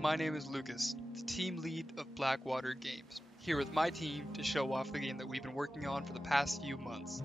My name is Lucas, the team lead of Blackwater Games, here with my team to show off the game that we've been working on for the past few months.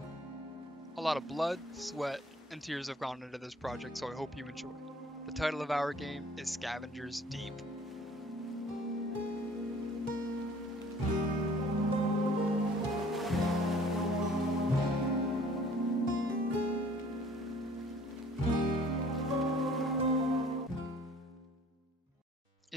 A lot of blood, sweat, and tears have gone into this project, so I hope you enjoy. The title of our game is Scavengers Deep.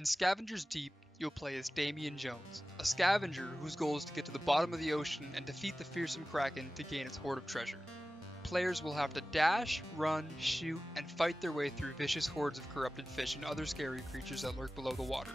In Scavengers Deep, you'll play as Damien Jones, a scavenger whose goal is to get to the bottom of the ocean and defeat the fearsome Kraken to gain its hoard of treasure. Players will have to dash, run, shoot, and fight their way through vicious hordes of corrupted fish and other scary creatures that lurk below the water.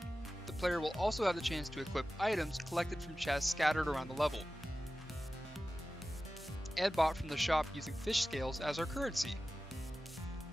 The player will also have the chance to equip items collected from chests scattered around the level, and bought from the shop using fish scales as our currency.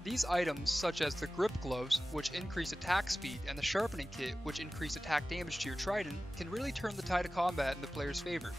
These items, such as the grip gloves, which increase attack speed, and the sharpening kit, which increase attack damage to your trident, can really turn the tide of combat in the player's favor.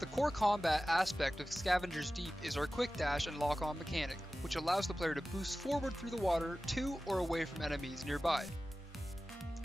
The core combat aspect of Scavenger's Deep is our quick dash and lock on mechanic, which allows the player to boost forward through the water to or away from enemies nearby.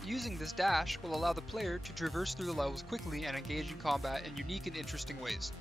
Using this dash will allow the player to traverse through the levels quickly and engage in combat in unique and interesting ways.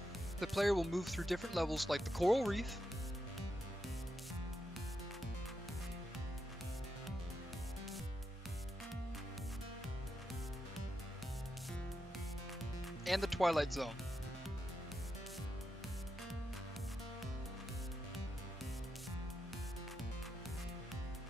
The player will move through different levels like the Coral Reef, and the Twilight Zone.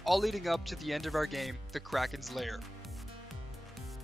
All leading up to the end of our game, the Kraken's Lair.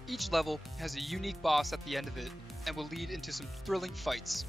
Each level has a unique boss at the end of it and will lead into some thrilling fights.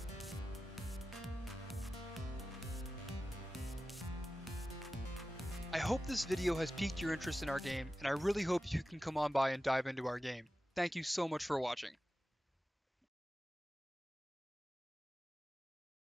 I hope this video has piqued your interest in our game, and I really hope you can come on by and dive into our game. Thank you so much for watching.